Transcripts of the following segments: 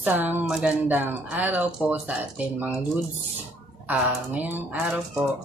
Isang magandang araw po sa atin mga dudes. Ah, ngayong araw po,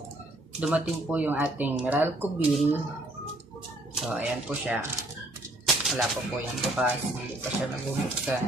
dumating po yung ating Meralco bill. So, ayan po siya. Wala pa po yung bukas. Hindi pa siya nabubuksan.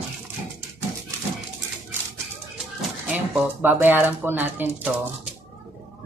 Ayan po, babayaran po natin to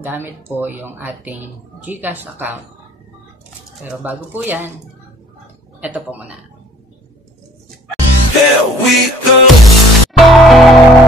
gamit po yung ating Gcash account. Pero bago po yan, ito po muna. Here we go. Thank you.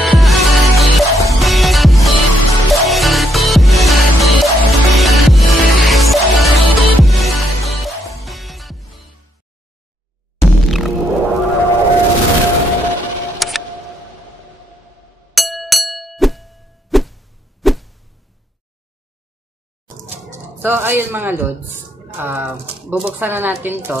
So, ayun mga lods. ah bubuksan na natin to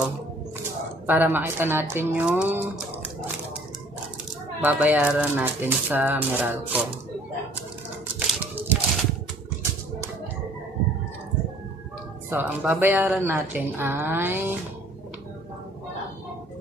para makita natin yung babayaran natin sa Meralco. So, ang babayaran natin ay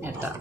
ito.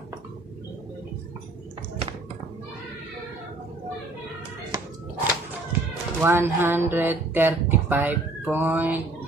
One hundred thirty-five point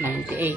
98.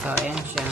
So, ayan siya.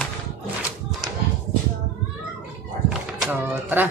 So, tara.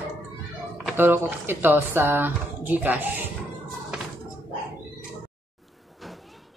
Turo ko ito sa Gcash.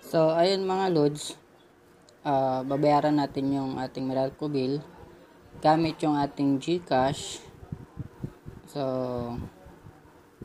So, ayun mga loads. Uh, babayaran natin yung ating Meralco bill gamit yung ating Gcash. So,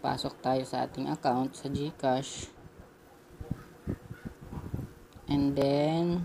pasok tayo sa ating account sa Gcash. And then,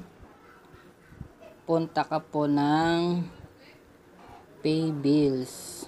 punta ka po ng pay bills.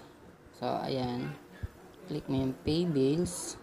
So, ayan. Click mo yung pay bills.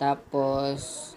Tapos,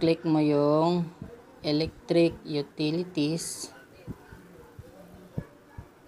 click mo yung electric utilities.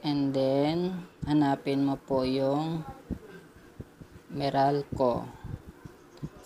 And then, hanapin mo po yung Meralco.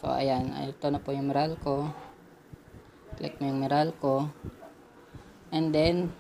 So, ayan. Ito na po yung Meralco click mo yung Meralco and then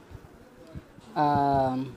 um,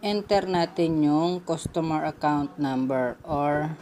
enter natin yung customer account number or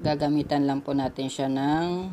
gagamitan lang po natin siya ng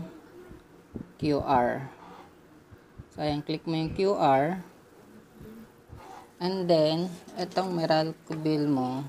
QR so ayan click mo yung QR and then itong Meralco bill mo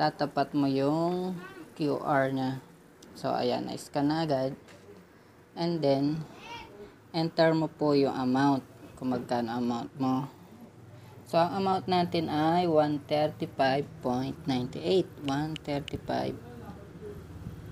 tatapat mo yung QR nya so ayan na-scan na agad and then enter mo po yung amount kung magkano amount mo. So ang amount natin ay 135.98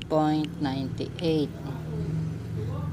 135.98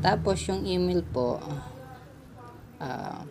tapos yung email po uh,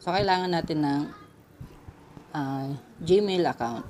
so kailangan natin ng uh, gmail account.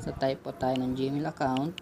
So type po tayo ng gmail account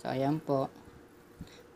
So, ayan po.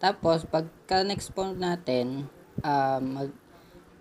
Tapos, pagka next po natin, uh, mag,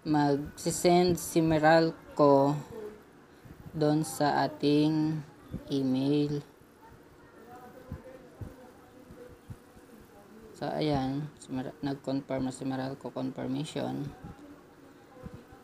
mag-send si Meralco doon sa ating email. So, ayan. Nag-confirm na si Meralco confirmation.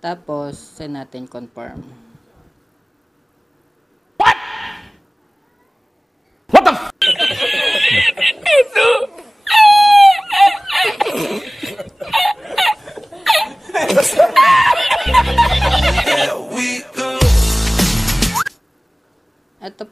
Tapos, send natin confirm.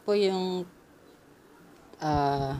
Po yung ah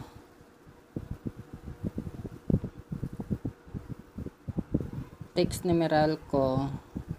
text numeral ko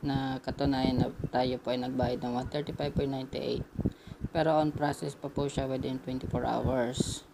na katunayan na tayo po ay nagbayad ng 135.98 pero on process pa po siya within 24 hours.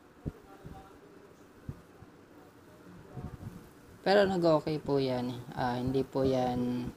Pero nag-okay po yan ah, hindi po yan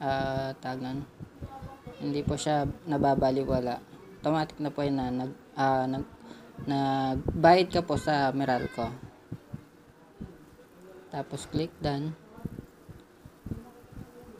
ah, tagan hindi po siya nababaliwala automatic na po yan na nag, ah, nag nagbayad ka po sa Meralco. Tapos click done.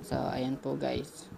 So, ayan po guys.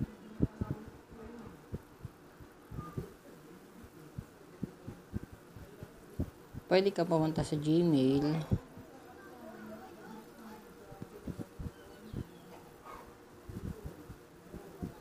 Pwede ka pumunta sa Gmail.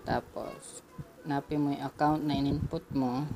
Tapos, napin mo yung account na in-input mo.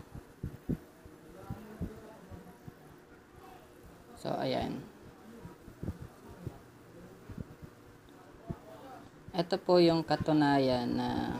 So, ayan. Ito po yung katunayan na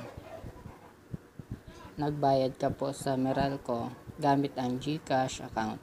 nagbayad ka po sa Meralco gamit ang GCash account.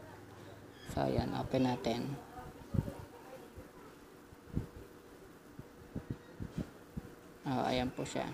So, ayan. Open natin. Oh, ayan po siya.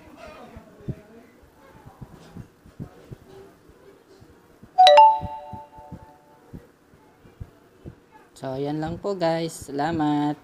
So, ayan lang po guys. Salamat.